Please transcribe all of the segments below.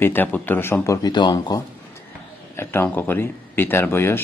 পিতা পুত্র সম্পর্কিত অঙ্ক। একটা অঙ্ক করি। পিতার বয়স,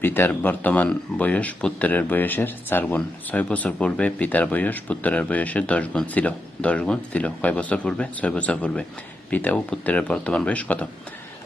পিতার বর্তমান বয়স, পুত্রের বয়সের চার গুণ। ছয় বছর পূর্বে পিতার বয়স, পুত্রের বয়সের দশ গুণ ছিল। দশ গুণ ছিল। কয় বছর পূর্বে? ছয় বছর পূর্বে। পিতা ও পুত্রের বর্তমান বয়স কত?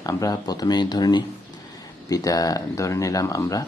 আমরা প্রথমেই ধরে নিই। পিতা ধরে নিলাম আমরা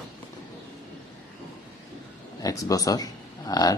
এক্স বছর আর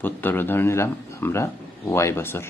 পুত্র ধরে নিলাম আমরা ওয়াই বছর।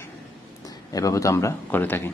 এভাবে তো আমরা করে থাকি।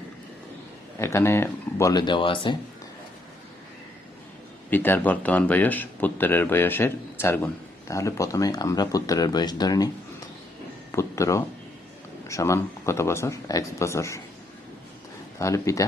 এখানে বলে দেওয়া আছে, পিতার বর্তমান বয়স পুত্রের বয়সের চার গুণ। তাহলে প্রথমে আমরা পুত্রের বয়স ধরে নিই। পুত্র সমান কত বছর? এক বছর। তাহলে পিতা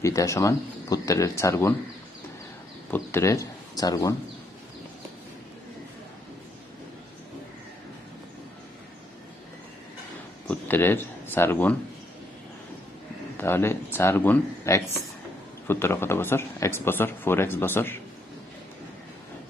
পিতা সমান পুত্রের চার গুণ। পুত্রের চার গুণ। পুত্রের চার গুণ। তাহলে চার গুণ এক্স পুত্র কত বছর? এক্স বছর ফোর এক্স বছর।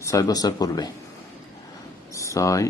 ছয় বছর পূর্বে। ছয়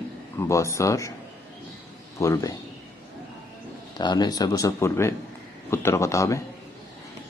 বছর পূর্বে। তাহলে ছয় বছর পূর্বে পুত্র কত হবে?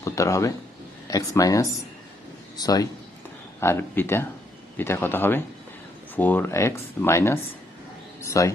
পুত্র হবে এক্স মাইনাস ছয়। আর পিতা পিতা কত হবে? ফোর এক্স মাইনাস ছয়।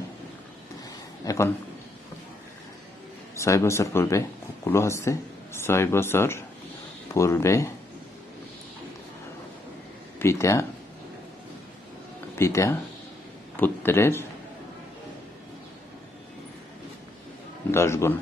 এখন ছয় বছর পূর্বে কুলো হচ্ছে ছয় বছর পূর্বে পিতা পিতা পুত্রের দশ গুণ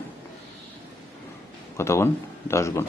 কত গুণ দশ গুণ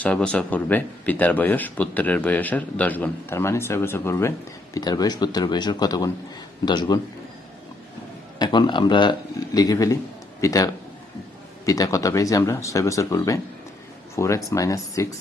ছয় বছর পূর্বে পিতার বয়স, পুত্রের বয়সের দশ গুণ তার মানে ছয় বছর পূর্বে পিতার বয়স, পুত্রের বয়সের কত গুণ দশ গুণ এখন আমরা লিখে ফেলি, পিতা পিতা কত পেয়েছি আমরা, ছয় বছর পূর্বে। Four x minus six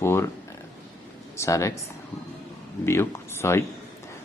four চার এক্স বিয়োগ ছয়,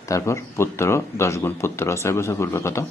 তারপর পুত্র দশ গুণ পুত্র, ছয় বছর পূর্বে কত?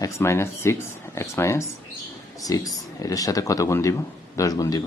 X minus six x minus six এটার সাথে কত গুণ দিব? দশ গুণ দিব।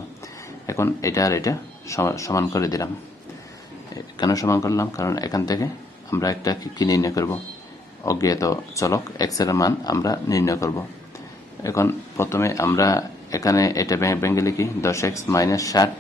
এখন এটা আর এটা সম- সমান করে দিলাম। কেন সমান করলাম? কারণ এখান থেকে আমরা একটা কি- নির্ণয় করব? অজ্ঞাত চলক এক্সের মান আমরা নির্ণয় করব। এখন প্রথমে আমরা এখানে এটা ভেঙে লিখি, দশ এক্স মাইনাস ষাট।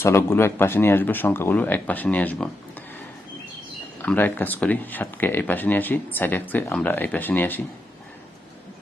চলকগুলো এক পাশে নিয়ে আসব, সংখ্যাগুলো এক পাশে নিয়ে আসব। আমরা এক কাজ করি, ষাটকে এই পাশে নিয়ে আসি, সাইড এক্সকে আমরা এই পাশে নিয়ে আসি।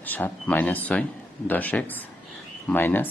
সাত মাইনাস ছয়, দশ এক্স মাইনাস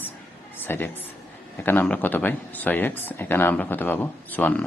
সাইড এক্স। এখানে আমরা কত পাই? ছয় এক্স। এখানে আমরা কত পাবো? চুয়ান্ন।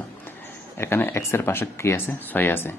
এখানে এক্সের পাশে কি আছে? ছয় আছে।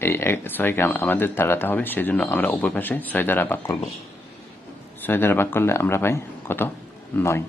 এই ছয়কে আমাদের তাড়াতে হবে, সেজন্য আমরা উভয় পাশে ছয় দ্বারা ভাগ করব। ছয় দ্বারা ভাগ করলে আমরা পাই কত? নয়।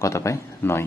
কত পাই? নয়।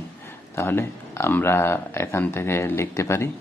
তাহলে আমরা এখান থেকে লিখতে পারি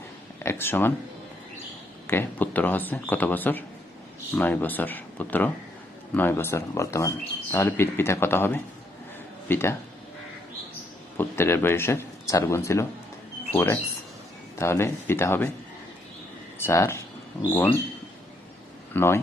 এক সমান কে? পুত্র হচ্ছে কত বছর? নয় বছর। পুত্র নয় বছর বর্তমান। তাহলে পিতা কত হবে? পিতা পুত্রের বয়সের চার গুণ ছিল। ফোর এক্স তাহলে পিতা হবে চার গুণ নয়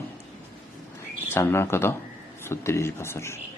চার নয় কত? ছত্রিশ বছর।